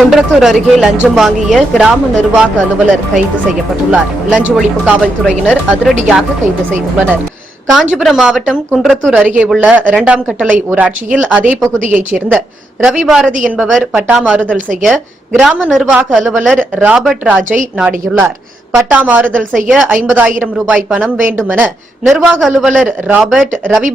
குன்றத்தூர் அருகே லஞ்சம் வாங்கிய கிராம நிர்வாக அலுவலர் கைது செய்யப்பட்டுள்ளார். லஞ்ச ஒழிப்பு காவல்துறையினர் அதிரடியாக கைது செய்துள்ளனர். காஞ்சிபுரம் மாவட்டம் குன்றத்தூர் அருகே உள்ள இரண்டாம் கட்டளை ஊராட்சியில் அதே பகுதியைச் சேர்ந்த ரவி பாரதி என்பவர் பட்டா மாறுதல் செய்ய கிராம நிர்வாக அலுவலர் ராபர்ட் ராஜை நாடியுள்ளார். பட்டா மாறுதல் செய்ய ஐம்பதாயிரம் ரூபாய் பணம் வேண்டும் என நிர்வாக அலுவலர் ராபர்ட் ரவி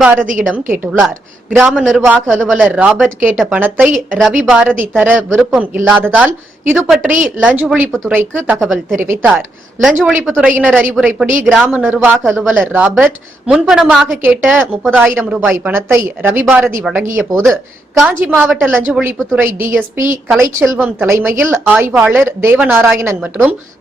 பாரதியிடம் கேட்டுள்ளார். கிராம நிர்வாக அலுவலர் ராபர்ட் கேட்ட பணத்தை ரவி பாரதி தர விருப்பம் இல்லாததால் இது பற்றி லஞ்ச ஒழிப்புத்துறைக்கு தகவல் தெரிவித்தார். லஞ்ச ஒழிப்புத்துறையினர் அறிவுரைப்படி கிராம நிர்வாக அலுவலர் ராபர்ட் முன்பணமாக கேட்ட முப்பதாயிரம் ரூபாய் பணத்தை ரவி பாரதி வழங்கிய போது காஞ்சி மாவட்ட லஞ்ச ஒழிப்புத்துறை டிஎஸ்பி கலைச்செல்வம் தலைமை தலைமையில் ஆய்வாளர் தேவநாராயணன் மற்றும்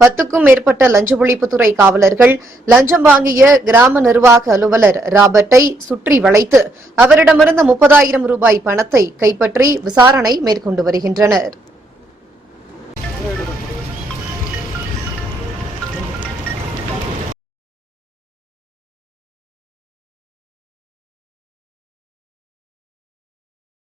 பத்துக்கும் மேற்பட்ட லஞ்ச ஒழிப்புத்துறை காவலர்கள் லஞ்சம் வாங்கிய கிராம நிர்வாக அலுவலர் ராபர்ட்டை சுற்றி வளைத்து அவரிடமிருந்து முப்பதாயிரம் ரூபாய் பணத்தை கைப்பற்றி விசாரணை மேற்கொண்டு வருகின்றனர்.